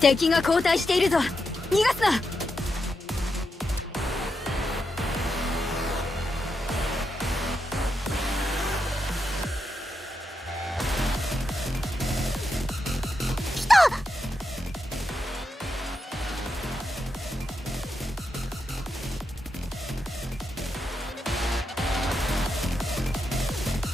敵が後退しているぞ逃がすな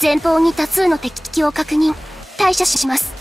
前方に多数の敵機を確認。対処します。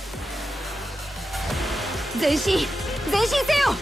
前進。前進せよ。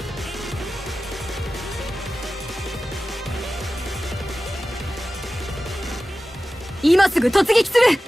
今すぐ突撃する。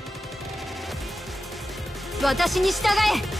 私に従え。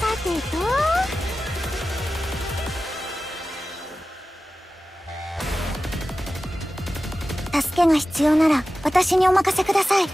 さてと助けが必要なら私にお任せください。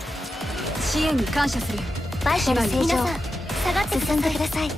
支援に感謝する。バイタル正常皆さん下がって進んでください。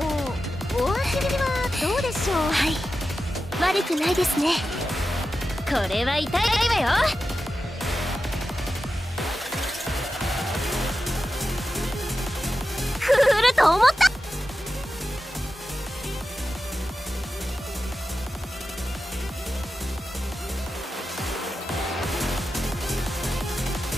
おお味はどうでしょう。はい。悪くないですね。これは痛いわよ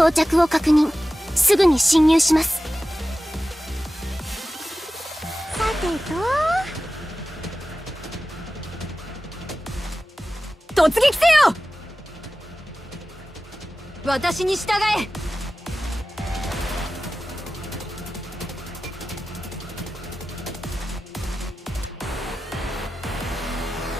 到着を確認。すぐに侵入します。さてと。突撃せよ！私に従え！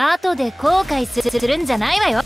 後で後悔するんじゃないわよ。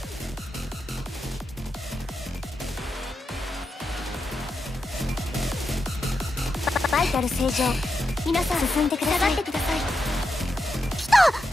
バイタル正常。皆さん進んでください。下がってください。来た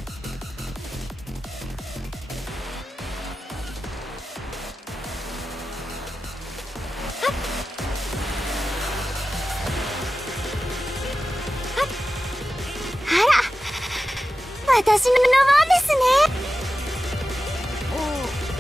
私の番ですね。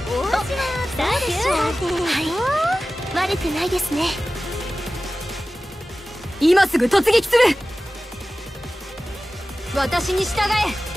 おお味はどうでしょうはい悪くないですね今すぐ突撃する私に従え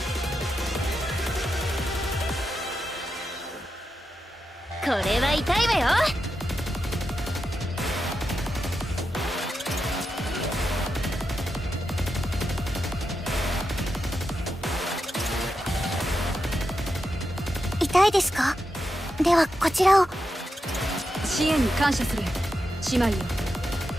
これは痛いわよ痛いですか？ではこちらを。支援に感謝する。姉妹よ。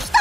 来た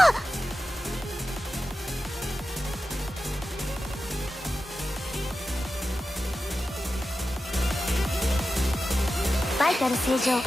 バイタル正常。は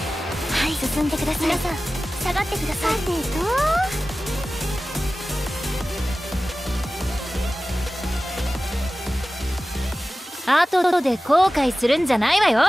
い進んでください。皆さん下がってください。さて後で後悔するんじゃないわよ。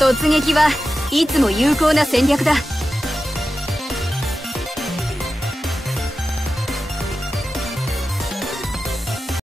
突撃はいつも有効な戦略だ。